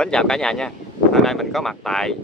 Mến chào cả nhà nha. Hôm nay mình có mặt tại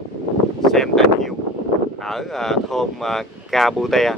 Xem Tên Hill Ở uh, thôn uh, Ca Bute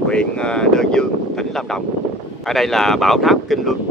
Huyện uh, Đơn Dương, tỉnh Lâm Đồng. Ở đây là bảo tháp Kinh Luân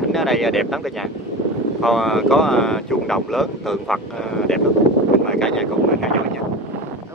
Cảnh ở đây đẹp lắm cả nhà. Có, có chuông đồng lớn, tượng Phật đẹp lắm. Mình mời cả nhà cùng theo dõi nha.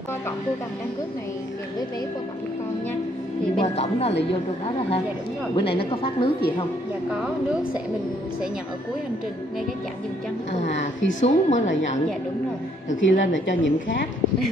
Qua cổng cô cầm căn cước này kèm với vé qua cổng con nha. Thì qua cổng đó là vô trong đó đó ha dạ đúng rồi. Bữa nay nó có phát nước gì không? Dạ có nước sẽ mình sẽ nhận ở cuối hành trình ngay cái trạm dừng chân. À khi xuống mới là nhận dạ đúng rồi. Từ khi lên là cho nhiệm khác.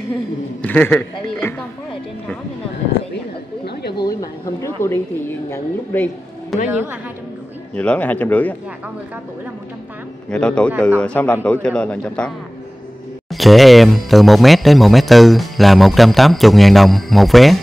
Tại vì bên con phát ở trên đó nên là mình sẽ biết nhận là ở cuối nói cho vui mà hôm trước cô đi thì nhận lúc đi. Nói lớn như là hai trăm rưỡi. Người lớn là hai trăm rưỡi dạ con người cao tuổi là một trăm tám. Người cao tuổi từ 65 tuổi trở lên là 180 Dạ. Trẻ em từ 1m đến 1m4 là 180.000 đồng một vé.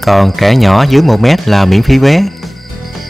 Còn trẻ nhỏ dưới 1m là miễn phí vé.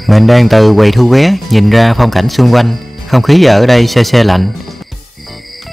Mình đang từ quầy thu vé nhìn ra phong cảnh xung quanh. Không khí ở đây xe xe lạnh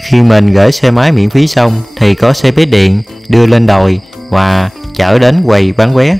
khi mình gửi xe máy miễn phí xong Thì có xe buýt điện đưa lên đồi Và chở đến quầy bán vé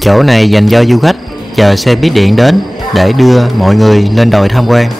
Chỗ này dành cho du khách Chờ xe buýt điện đến Để đưa mọi người lên đồi tham quan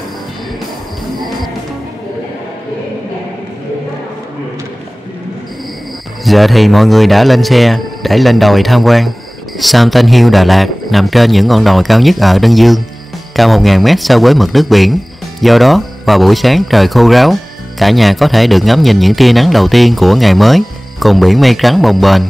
Giờ thì mọi người đã lên xe để lên đồi tham quan. Sam Tân Hill Đà Lạt nằm trên những ngọn đồi cao nhất ở Đơn Dương, cao 1.000m so với mực nước biển. Do đó, vào buổi sáng trời khô ráo, cả nhà có thể được ngắm nhìn những tia nắng đầu tiên của ngày mới, cùng biển mây trắng bồng bềnh.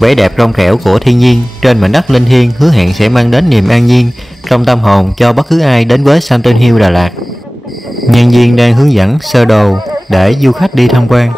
Vẻ đẹp trong trẻo của thiên nhiên trên mảnh đất linh thiêng hứa hẹn sẽ mang đến niềm an nhiên trong tâm hồn cho bất cứ ai đến với Sam Hill Đà Lạt. Nhân viên đang hướng dẫn sơ đồ để du khách đi tham quan.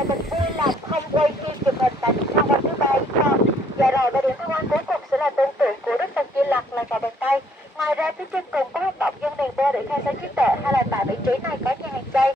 là mình vui lòng không quay phim chụp hình tại điểm tham quan thứ ba cho dạ rồi và điểm tham quan cuối cùng sẽ là tôn tượng của đức phật di lặc là vào bàn tay ngoài ra phía trên cùng có hoạt động dân đèn bơ để khai sáng trí tuệ hay là tại vị trí này có nhà hàng chay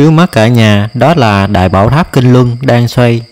Trước mắt cả nhà đó là Đại Bảo Tháp Kinh Luân đang xoay.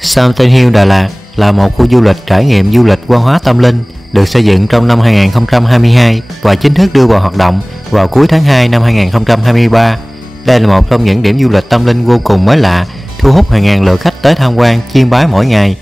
Something Hill Đà Lạt là một khu du lịch trải nghiệm du lịch văn hóa tâm linh được xây dựng trong năm 2022 và chính thức đưa vào hoạt động vào cuối tháng 2 năm 2023. Đây là một trong những điểm du lịch tâm linh vô cùng mới lạ, thu hút hàng ngàn lượt khách tới tham quan chiêm bái mỗi ngày.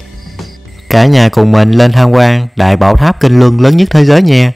Cả nhà cùng mình lên tham quan Đại Bảo Tháp Kinh Luân lớn nhất thế giới nha.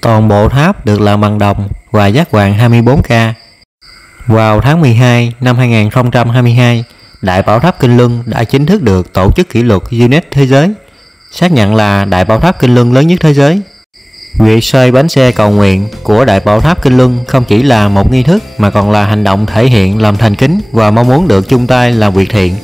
Toàn bộ tháp được làm bằng đồng và giác vàng 24K. Vào tháng 12 năm 2022, Đại Bảo Tháp Kinh Luân đã chính thức được tổ chức kỷ lục Guinness Thế giới, xác nhận là Đại Bảo Tháp Kinh Luân lớn nhất thế giới. Việc xoay bánh xe cầu nguyện của Đại Bảo Tháp Kinh Luân không chỉ là một nghi thức mà còn là hành động thể hiện lòng thành kính và mong muốn được chung tay làm việc thiện.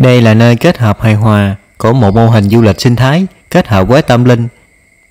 Đây là nơi kết hợp hài hòa của một mô hình du lịch sinh thái kết hợp với tâm linh.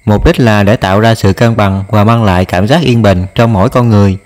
Mục đích là để tạo ra sự cân bằng và mang lại cảm giác yên bình trong mỗi con người.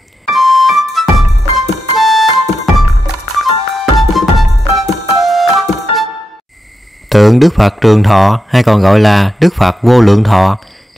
Tượng Đức Phật Trường Thọ hay còn gọi là Đức Phật Vô Lượng Thọ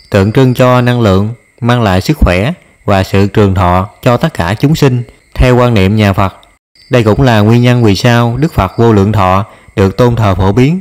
tượng trưng cho năng lượng, mang lại sức khỏe và sự trường thọ cho tất cả chúng sinh theo quan niệm nhà Phật. Đây cũng là nguyên nhân vì sao Đức Phật Vô Lượng Thọ được tôn thờ phổ biến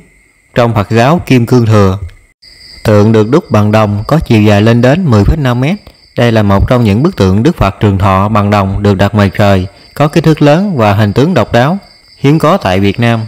trong Phật giáo Kim Cương Thừa. Tượng được đúc bằng đồng có chiều dài lên đến 10,5 m. Đây là một trong những bức tượng Đức Phật Trường Thọ bằng đồng được đặt ngoài trời, có kích thước lớn và hình tướng độc đáo, hiếm có tại Việt Nam.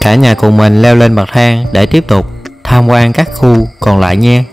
Cả nhà cùng mình leo lên bậc thang để tiếp tục tham quan các khu còn lại nha.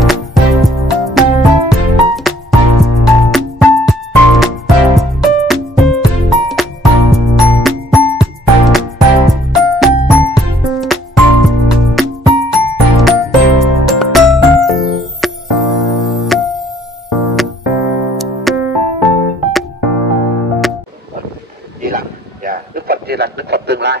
Đức Phật Di Lặc Đức Phật tương lai.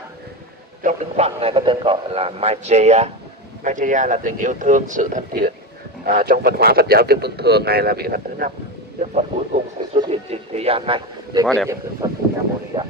Trong Đức Phật này có tên gọi là Majaya Majaya là tình yêu thương sự thân thiện. À, trong văn hóa Phật giáo Kim Cương Thường này là vị Phật thứ năm. Đức Phật cuối cùng sẽ xuất hiện trên thế gian này để Quá niệm Đức Phật Ca Mâu Ni Đà.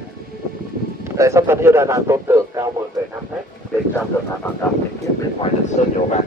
Tại sắp thân Hill Đà Lạt tôn tượng cao 10,5 mét bên trong được làm bằng đồng tinh khiết bên ngoài được sơn nhổ bạc?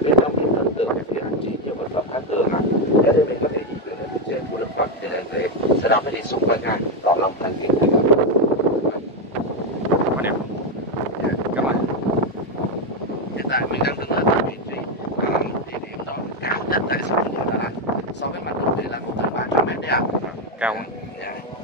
Bên trong những thần tượng thể hiện chỉ nhiều vật phẩm khác thường này cái đây mình có thể nhìn lên phía trên của Đức Phật để thế sau đó mới đi xung quanh ngài tỏ lòng thành kính với cả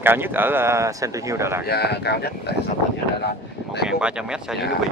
cao nhất ở uh, Center Hill Đà Lạt. Dạ, cao nhất tại Tân Hill Đà Lạt. 1.300 m so với nước biển.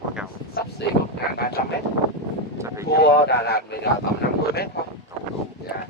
quá cao. sắp xỉ 1.300 mét. Cua Đà Lạt thì là tầm 50 mét thôi. Dạ.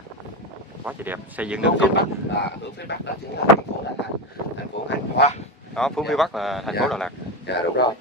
quá trời đẹp. Xây dựng được công là hướng phía bắc đó chính là thành phố Đà Lạt thành phố Hải Hòa đó hướng phía bắc là thành phố Dạ. Đà Lạt. Dạ đúng rồi.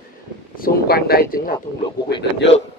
Xung quanh đây chính là thung lũng của huyện Đơn Dương.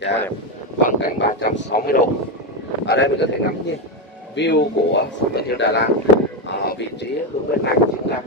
Quá dạ đẹp toàn cảnh 360 độ. Ở đây mình có thể ngắm nhìn view của sông Tân Hill Đà Lạt ở vị trí hướng bên này chính là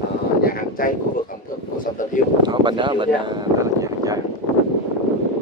ờ, nhà hàng chay khu vực ẩm thực của sông Tân Hill đó bên đó bên uh, đó là nhà hàng trai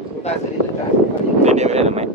chúng ta sẽ đi lên trái đi đi đây là ta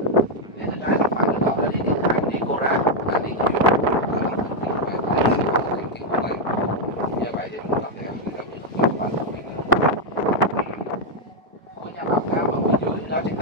sẽ ngôi nhà bảo cao ở bên dưới đó chính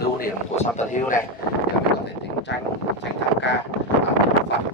lưu niệm của Santa Hill này ở bên trong Dạ. Ờ, tiếp xúc ờ, mình bên em sẽ có những cái món quà lưu niệm của Son Tần Hill này để mình có thể thỉnh tranh tranh tháp ca ở những phẩm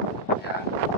dạ. hoặc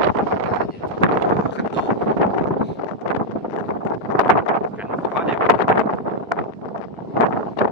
là những phẩm khách tu cảnh quá đẹp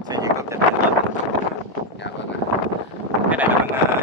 xây dựng công trình rất là dạ vâng ạ cái này là mình uh,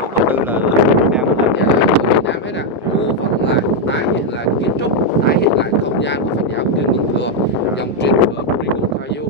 chủ đầu tư là là Việt Nam là dạ ở Việt Nam hết ạ mua phần lại tái hiện lại kiến trúc tái hiện lại không gian của Phật giáo Kiên Bình Thừa dòng truyền thừa của Đinh Cung Thoa Du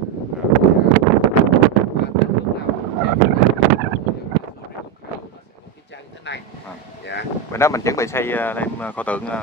và đất nước nào cũng vậy, Việt Nam cũng vậy. Dòng truyền thừa của Đinh Cung Thoa Du nó sẽ có cái trang như thế này À. dạ bên đó mình chuẩn bị xây ờ, thêm ờ, kho tượng ờ,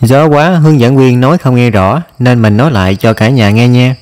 Gió quá hướng dẫn viên nói không nghe rõ nên mình nói lại cho cả nhà nghe nha.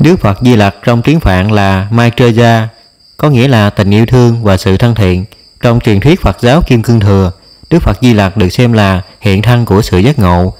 Đức Phật Di Lặc trong tiếng Phạn là Maitreya, có nghĩa là tình yêu thương và sự thân thiện. Trong truyền thuyết Phật giáo Kim Cương Thừa, Đức Phật Di Lặc được xem là hiện thân của sự giác ngộ,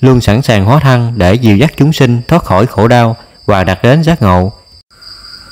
luôn sẵn sàng hóa thân để dìu dắt chúng sinh thoát khỏi khổ đau và đạt đến giác ngộ.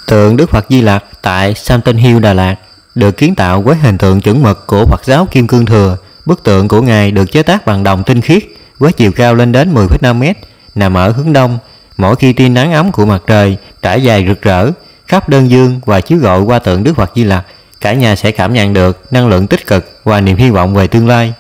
Tượng Đức Phật Di Lặc tại Samton Hill Đà Lạt được kiến tạo với hình tượng chuẩn mực của Phật giáo Kim Cương Thừa. Bức tượng của Ngài được chế tác bằng đồng tinh khiết với chiều cao lên đến 10,5 mét, nằm ở hướng đông. Mỗi khi tia nắng ấm của mặt trời trải dài rực rỡ khắp đơn dương và chiếu gọi qua tượng Đức Phật Di Lặc, cả nhà sẽ cảm nhận được năng lượng tích cực và niềm hy vọng về tương lai.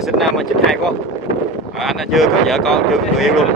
Anh à, sinh năm 92 của anh à, chưa có vợ con chưa có người yêu luôn.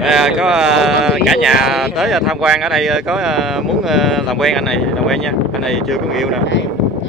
À, có à, cả nhà tới à, tham quan ở đây à, có à, muốn à, làm quen anh này làm quen nha. Anh này chưa có người yêu nè.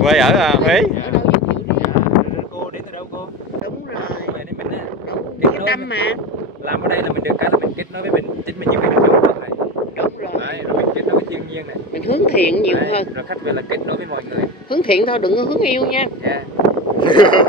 Quê ở à, Huế. ở đâu giới thiệu đi cô đến từ đâu cô? Đúng rồi. Về đến mình á. Đúng Kết cái nối. tâm mà. làm ở đây là mình được cái là mình kết nối với mình chính mình nhiều không biết này. Đúng rồi. Đấy rồi mình kết nối với thiên nhiên này. Mình hướng thiện nhiều Đấy, hơn. rồi khách về là kết nối với mọi người. Hướng thiện thôi đừng có hướng yêu nha. Dạ.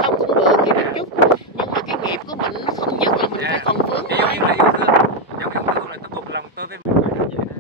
Không cũng được cái một chút nhưng mà cái nghiệp của mình nó không dứt là mình phải dạ còn vướng cái giống như là yêu thương giống như yêu thương là tôi cùng lòng tôi với mình phải như vậy này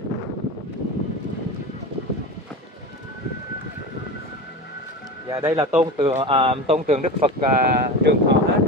Dạ đây là tôn tượng à, tôn tượng Đức Phật à, Trường Thọ hết.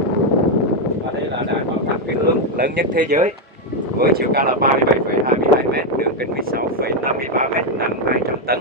Và đây là đài bảo tháp Kiên Luân lớn nhất thế giới với chiều cao là 37,22 m, đường kính 16,53 m, nặng 200 tấn.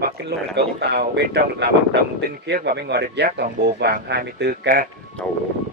Và Luân được cấu tạo bên trong được làm bằng đồng tinh khiết và bên ngoài được giác toàn bộ vàng 24K.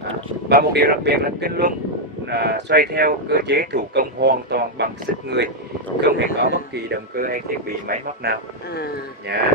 À, và một điều đặc biệt là Kiên Luân là xoay theo cơ chế thủ công hoàn toàn bằng sức người, không hề có bất kỳ động cơ hay thiết bị máy móc nào. à, Dạ,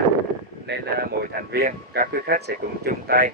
nên là mỗi thành viên, các quý khách sẽ cùng chung tay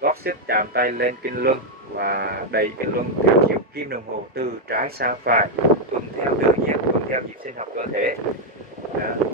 góp sức chạm tay lên kinh luân và đẩy kinh luân theo chiều kim đồng hồ từ trái sang phải tuân theo tự nhiên, tuân theo nhịp sinh học cơ thể. Đó.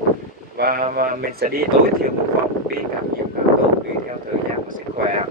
Và, và mình sẽ đi tối thiểu một vòng, đi càng nhiều càng tốt tùy theo thời gian và sức khỏe.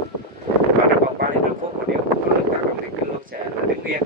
Và trong vòng 3 đến 5 phút mà nếu không có lực tác động thì kinh luân sẽ là đứng yên,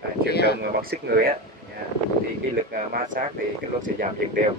à, chuyển Dạ. động bằng sức người á. Dạ. Thì cái lực uh, ma sát thì kinh luân sẽ giảm dần đều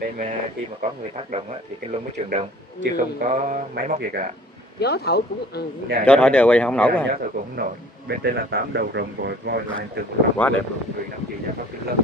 nên mà khi mà có người tác động á, thì cái lung mới chuyển động chứ ừ. không có máy móc gì cả. Gió thổi cũng ừ. dạ, gió thổi đều quay không nổi dạ, gió thổi cũng không nổi. Bên tên là tám đầu rồng vòi voi là từ quá đẹp. luôn người làm gì nhà có tiếng lân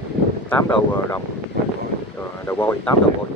tám đầu ờ, rồng. Ờ, đầu voi tám đầu voi.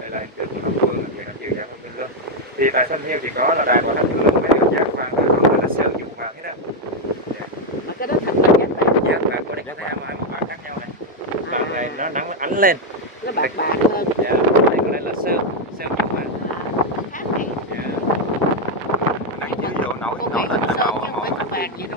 Đây là từ phương thì nó chịu giá tiếng lân thì tại sông hiêu thì có là đài bảo đảm tiếng lân mới được giảm khoan từ phương là sử dụng vào hết á dạ. cái đó thành là giác bạc giác bạc của đất nam mà khác nhau này. À. Nó nắng ánh lên bạc bạc hơn dạ đây còn đây là sơn, sơn nhỏ bạn. Khác thì dạ. Nắng chiếu vô nổi nổi lên màu màu bạc gì đó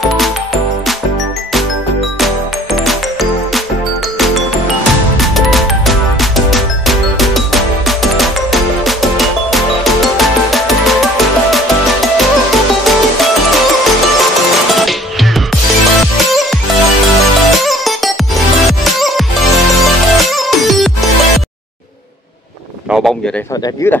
bông giờ đây thôi đẹp dưới đây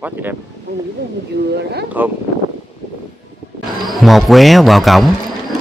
Quá chị đẹp Thơm Một vé vào cổng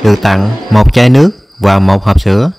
được tặng một chai nước và một hộp sữa.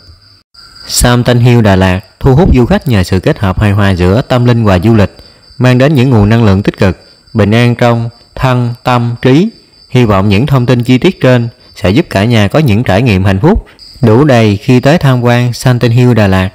Sam Tân Hill Đà Lạt thu hút du khách nhờ sự kết hợp hài hòa giữa tâm linh và du lịch, mang đến những nguồn năng lượng tích cực, bình an trong thân, tâm, trí. Hy vọng những thông tin chi tiết trên sẽ giúp cả nhà có những trải nghiệm hạnh phúc đủ đầy khi tới tham quan Sam Tân Hill Đà Lạt.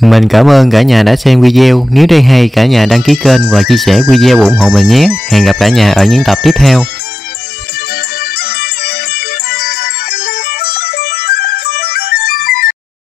Mình cảm ơn cả nhà đã xem video. Nếu thấy hay, cả nhà đăng ký kênh và chia sẻ video ủng hộ mình nhé. Hẹn gặp cả nhà ở những tập tiếp theo.